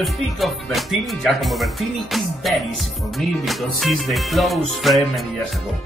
To speak of Bertini, Giacomo Bertini is very easy for me because he's the close friend many years ago.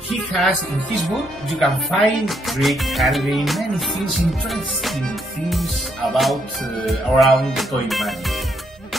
He has in his book you can find Rick Harvey many things interesting things about uh, around the money.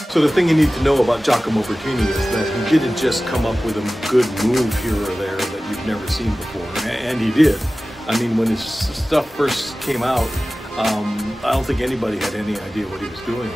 So the thing you need to know about Giacomo Bertini is that he didn't just come up with a good move here or there that you've never seen before, and he did. I mean, when his stuff first came out, um, I don't think anybody had any idea what he was doing.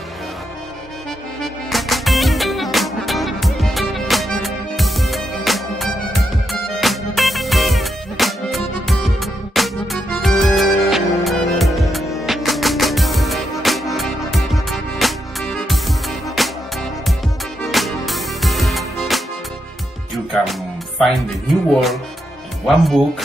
Can find the new world in one book.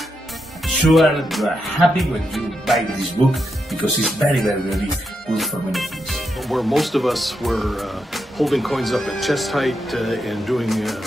I'm sure you are happy when you buy this book because it's very, very, very good for many things. Where most of us were uh, holding coins up at chest height uh, and doing uh,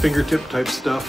fingertip type stuff,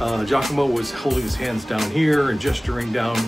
uh, Giacomo was holding his hands down here and gesturing down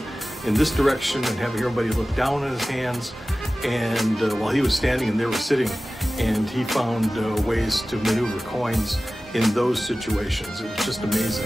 in this direction and having everybody look down at his hands. And uh, while he was standing and they were sitting, and he found uh, ways to maneuver coins in those situations. It was just amazing.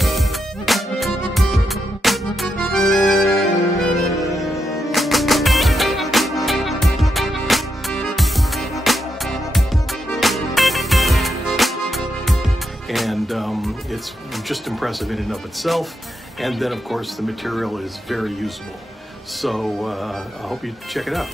and um, it's just impressive in and of itself. And then, of course, the material is very usable. So uh, I hope you check it out.